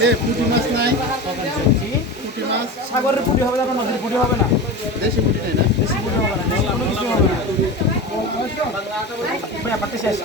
এ পুঁটি মাছ নাই। পুঁটি মাছ। সাগরের পুটি হবে না আপনার নদীর পুটি হবে না। দেশি পুঁটি নেই না? বেশি পুটি হবে না বেশি কোনো কিছু হবে না। শেষ।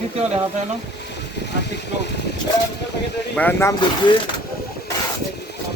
দিতে হলে হবে ভাইয়ের নাম হবে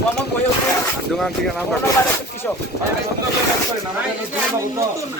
দোকান থেকে নাম কৃষক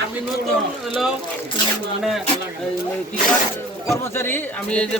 আমি নতুন মানে এই কি কয়, কর্মচারী আমি যে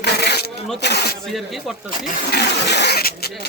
নতুন শিখছি আর কি করতেছি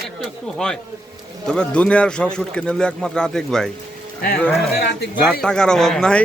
একটু একটু হয় তবে দুনিয়ার সব শুট কিনে নিলে একমাত্র আতিক ভাই হ্যাঁ যার টাকার অভাব নাই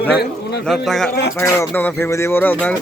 যার- উনার যার টাকা টাকার অভাব নাই ওনার ফ্যামিলি বড় ওনার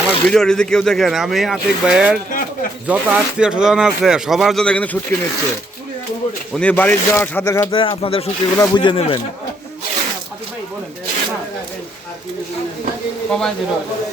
আমার ভিডিও যদি কেউ দেখেন, আমি আতিক ভাইয়ের যত আত্মীয় স্বজন আছে, সবার জন্য এখানে ছুটকি নিচ্ছে। উনি বাড়ির যাওয়ার সাথে সাথে আপনাদের শুটকিগুলো বুঝে নেবেন।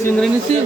চিংড়ি নিছি।